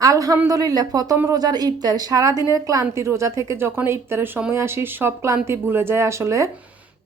আলহামদুলিল্লাহ, প্রথম রোজার ইফতার, সারাদিনের ক্লান্তি রোজা থেকে যখন ইফতারের সময় আসি, সব ক্লান্তি ভুলে যায় আসলে।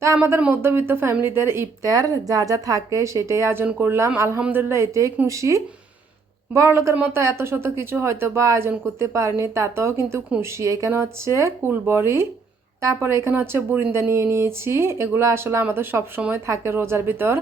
তা আমাদের মধ্যবিত্ত ফ্যামিলিদের ইফতার যা যা থাকে সেটাই আয়োজন করলাম। আলহামদুলিল্লাহ, এটাই খুশি। বড়লোকের মতো এত শত কিছু হয়তো বা আয়োজন করতে পারিনি, তাতেও কিন্তু খুশি। এখানে হচ্ছে কুলবড়ি, তারপরে এখানে হচ্ছে বুরিন্দা নিয়ে নিয়েছি। এগুলো আসলে আমাদের সব সময় থাকে রোজার ভিতর।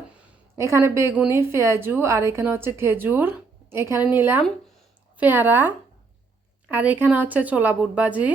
এখানে বেগুনি, পেঁয়াজু আর এখানে হচ্ছে খেজুর। এখানে নিলাম। পেয়ারা। আর এখানে হচ্ছে ছোলা বুট ভাজি।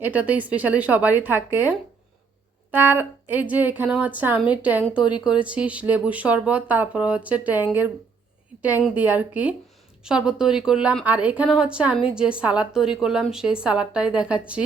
এটাতে স্পেশালি সবারই থাকে। তার এই যে এখানে হচ্ছে আমি ট্যাং তৈরি করেছি লেবুর শরবত, তারপর হচ্ছে ট্যাংয়ের, ট্যাং দিয়ে আর কি শরবত তৈরি করলাম। আর এখানে হচ্ছে আমি যে সালাদ তৈরি করলাম, সেই সালাদটাই দেখাচ্ছি।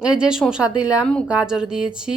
এই যে শসা দিলাম, গাজর দিয়েছি।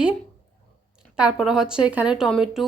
তারপরে হচ্ছে এখানে টমেটো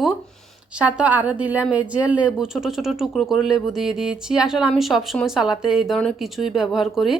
সাথে আরও দিলাম, এই যে লেবু, ছোট ছোট টুকরো করে লেবু দিয়ে দিয়েছি। আসলে আমি সব সময় সালাতে এই ধরনের কিছুই ব্যবহার করি।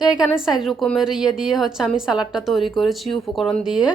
তো এখানে চারি রকমের ইয়ে দিয়ে হচ্ছে আমি সালাডটা তৈরি করেছি উপকরণ দিয়ে।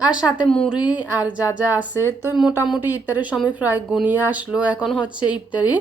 আর সাথে মুড়ি আর যা যা আছে, তো মোটামুটি ইফতারের সময় প্রায় গুনিয়ে আসলো। এখন হচ্ছে ইফতারি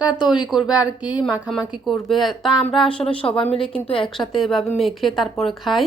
টা তৈরি করবে আর কি, মাখামাখি করবে। তা আমরা আসলে সবাই মিলে কিন্তু একসাথে এভাবে মেখে তারপরে খাই।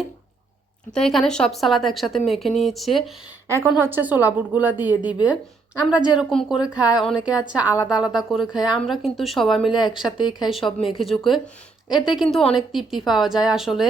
তো এখানে সব সালাদ একসাথে মেখে নিয়েছে। এখন হচ্ছে ছোলা বুটগুলো দিয়ে দিবে। আমরা যেরকম করে খাই, অনেকে আছে আলাদা আলাদা করে খাই আমরা কিন্তু সবাই মিলে একসাথেই খাই সব মেখে ঝুঁকে। এতে কিন্তু অনেক তৃপ্তি পাওয়া যায় আসলে।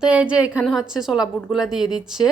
তো এই যে এখানে হচ্ছে ছোলা বুটগুলো দিয়ে দিচ্ছে,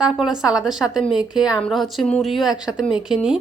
তারপরে সালাদের সাথে মেখে আমরা হচ্ছে মুড়িও একসাথে মেখে নিই,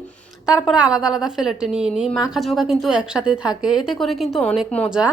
তারপরে আলাদা আলাদা ফেলেটে নিয়ে নিই, মাখা ঝোঁকা কিন্তু একসাথে থাকে, এতে করে কিন্তু অনেক মজা।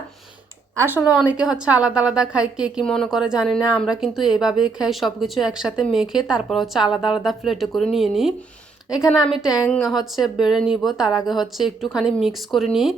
আসলে অনেকে হচ্ছে আলাদা আলাদা খাই কে কী মনে করে জানি না, আমরা কিন্তু এভাবেই খাই সব কিছু একসাথে মেখে তারপর হচ্ছে আলাদা আলাদা প্লেটে করে নিয়ে নিই। এখানে আমি ট্যাং হচ্ছে বেড়ে নিব, তার আগে হচ্ছে একটুখানি মিক্স করে নিই।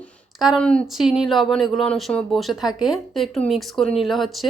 কারণ চিনি, লবণ এগুলো অনেক সময় বসে থাকে, তো একটু মিক্স করে নিলে হচ্ছে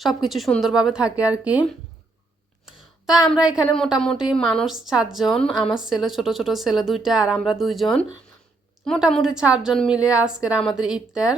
সব কিছু সুন্দরভাবে থাকে আর কি। তো আমরা এখানে মোটামুটি মানুষ চারজন আমার ছেলে, ছোট ছোট ছেলে দুইটা আর আমরা দুইজন। মোটামুটি চারজন মিলে আজকের আমাদের ইফতার।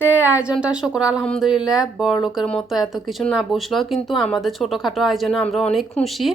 তে আয়োজনটা শুকর, আলহামদুলিল্লাহ বড় লোকের মতো এত কিছু না বসলেও কিন্তু আমাদের ছোটোখাটো আয়োজনে আমরা অনেক খুশি।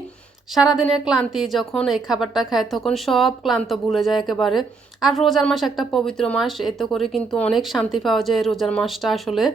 সারাদিনের ক্লান্তি, যখন এই খাবারটা খায় তখন সব ক্লান্ত ভুলে যায় একেবারে। আর রোজার মাস একটা পবিত্র মাস, এতে করে কিন্তু অনেক শান্তি পাওয়া যায় রোজার মাসটা আসলে।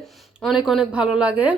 অনেক অনেক ভালো লাগে।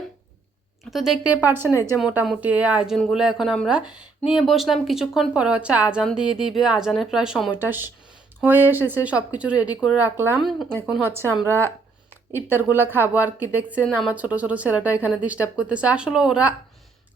তো দেখতেই পারছেন এই যে মোটামুটি এই আয়োজনগুলো এখন আমরা নিয়ে বসলাম। কিছুক্ষণ পরে হচ্ছে আজান দিয়ে দিবে। আজানের প্রায় সময়টা হয়ে এসেছে। সব কিছু রেডি করে রাখলাম। এখন হচ্ছে আমরা ইফতারগুলো খাব। আর কি দেখছেন? আমার ছোট ছোট ছেলেটা এখানে ডিস্টার্ব করতেছে। আসলে ওরা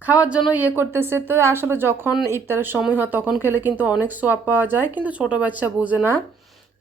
খাওয়ার জন্য ইয়ে করতেছে। তো আসলে যখন ইফতারের সময় হয়, তখন খেলে কিন্তু অনেক সোয়াপ পাওয়া যায়, কিন্তু ছোট বাচ্চা বুঝে না।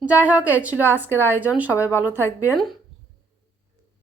যাই হোক, এ ছিল আজকের আয়োজন, সবাই ভালো থাকবেন।